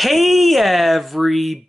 Hey everybody!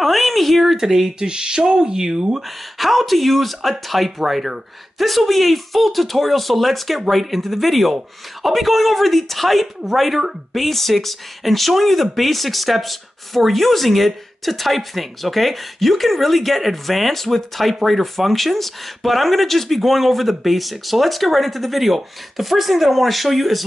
I'm here today to show you how to use a typewriter. This will be a full tutorial, so let's get right into the video. I'll be going over the typewriter basics and showing you the basic steps for using it to type things, okay? You can really get advanced with typewriter functions, but I'm gonna just be going over the basics. So let's get right into the video. The first thing that I wanna show you is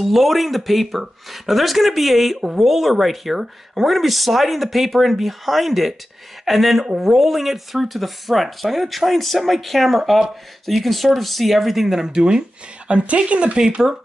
loading the paper. Now there's gonna be a roller right here, and we're gonna be sliding the paper in behind it, and then rolling it through to the front. So I'm gonna try and set my camera up so you can sort of see everything that I'm doing. I'm taking the paper,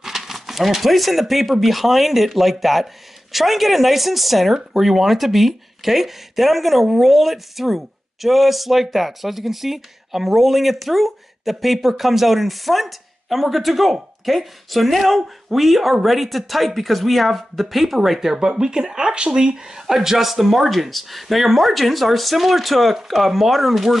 I'm replacing the paper behind it like that. Try and get it nice and centered where you want it to be. Okay, then I'm gonna roll it through just like that. So as you can see, I'm rolling it through. The paper comes out in front and we're good to go. Okay, so now we are ready to type because we have the paper right there, but we can actually adjust the margins. Now your margins are similar to a, a modern word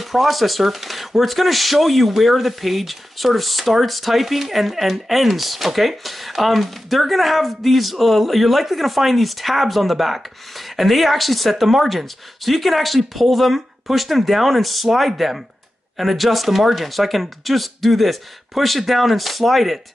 processor where it's gonna show you where the page sort of starts typing and, and ends, okay? Um, they're gonna have these, uh, you're likely gonna find these tabs on the back and they actually set the margins. So you can actually pull them, push them down and slide them and adjust the margin. So I can just do this, push it down and slide it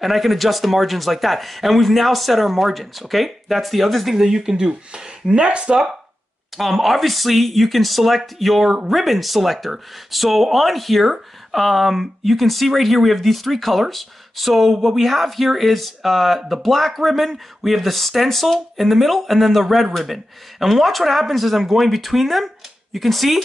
and I can adjust the margins like that. And we've now set our margins, okay? That's the other thing that you can do. Next up, um, obviously you can select your ribbon selector. So on here, um, you can see right here we have these three colors. So what we have here is uh, the black ribbon, we have the stencil in the middle, and then the red ribbon. And watch what happens as I'm going between them. You can see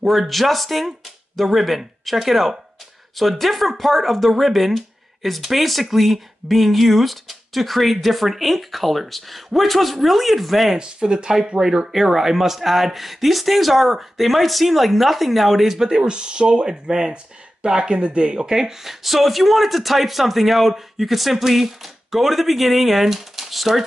we're adjusting the ribbon. Check it out. So a different part of the ribbon is basically being used to create different ink colors, which was really advanced for the typewriter era, I must add. These things are, they might seem like nothing nowadays, but they were so advanced back in the day, okay? So if you wanted to type something out, you could simply go to the beginning and start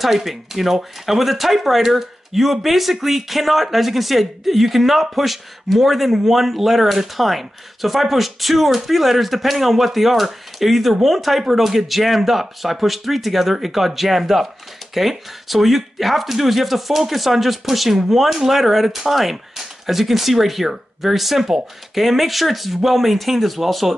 typing, you know? And with a typewriter, you basically cannot, as you can see, you cannot push more than one letter at a time. So if I push two or three letters, depending on what they are, it either won't type or it'll get jammed up. So I pushed three together, it got jammed up. Okay, so what you have to do is you have to focus on just pushing one letter at a time, as you can see right here. Very simple. Okay, and make sure it's well maintained as well so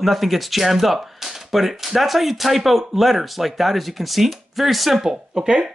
nothing gets jammed up. But it, that's how you type out letters like that, as you can see. Very simple, okay?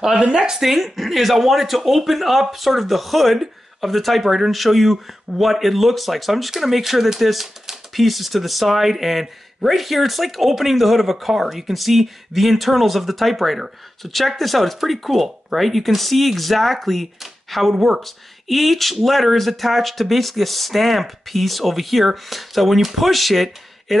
Uh, the next thing is I wanted to open up sort of the hood of the typewriter and show you what it looks like. So I'm just going to make sure that this piece is to the side and right here it's like opening the hood of a car. You can see the internals of the typewriter. So check this out. It's pretty cool, right? You can see exactly how it works. Each letter is attached to basically a stamp piece over here. So when you push it, it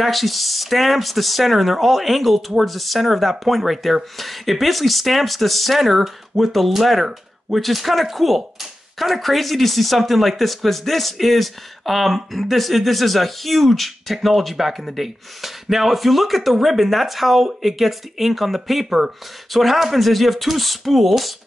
actually stamps the center, and they're all angled towards the center of that point right there. It basically stamps the center with the letter, which is kind of cool. Kind of crazy to see something like this because this is um, this this is a huge technology back in the day. Now, if you look at the ribbon, that's how it gets the ink on the paper. So what happens is you have two spools.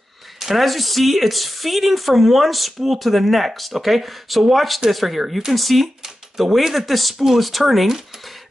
And as you see, it's feeding from one spool to the next, okay? So watch this right here. You can see the way that this spool is turning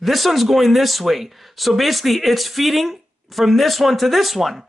this one's going this way. So basically it's feeding from this one to this one.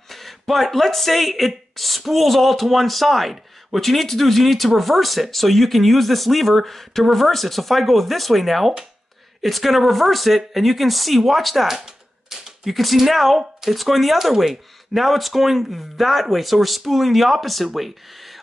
But let's say it spools all to one side. What you need to do is you need to reverse it. So you can use this lever to reverse it. So if I go this way now, it's going to reverse it and you can see, watch that. You can see now it's going the other way. Now it's going that way. So we're spooling the opposite way.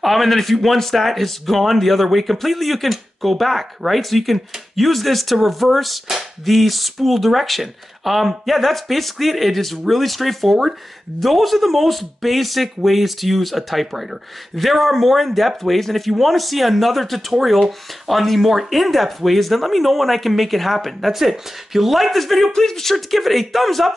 Um, and then if you once that is gone the other way completely, you can go back, right? So you can use this to reverse the spool direction. Um, yeah, that's basically it. It is really straightforward. Those are the most basic ways to use a typewriter. There are more in-depth ways, and if you want to see another tutorial on the more in-depth ways, then let me know when I can make it happen. That's it. If you like this video, please be sure to give it a thumbs up.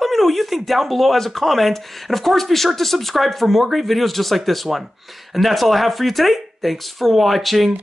Let me know what you think down below as a comment. And of course, be sure to subscribe for more great videos just like this one. And that's all I have for you today. Thanks for watching.